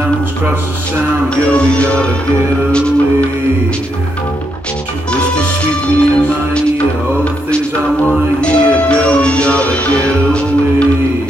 across the sound, girl, we gotta get away. She whispers sweetly in my ear all the things I wanna hear, girl, we gotta get away.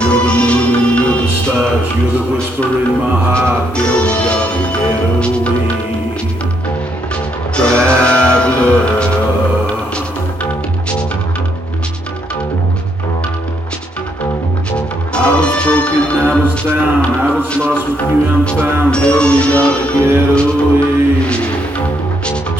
You're the moon and you're the stars, you're the whisper in my heart, girl, we gotta get away. Traveler. Broken, I was down, I was lost with you and found. Girl, we gotta get away.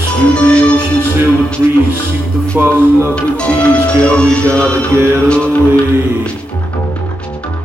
Swim the ocean, sail the breeze, seek to fall in love with. Girl, we gotta get away.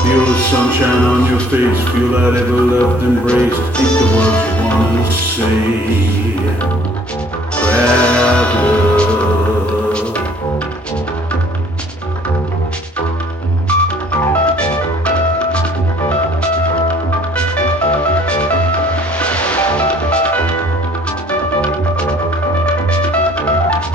Feel the sunshine on your face, feel that ever loved embrace. Think the words you wanna say.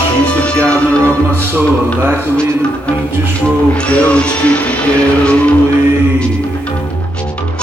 She's the gardener of my soul. Like the way we just roll. Girl, it's good to get away.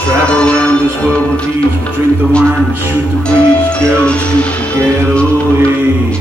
Travel around this world with ease. We drink the wine, we shoot the breeze. Girl, it's good to get away.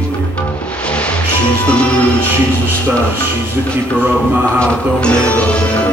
She's the moon, she's the star. She's the keeper of my heart. Don't ever, me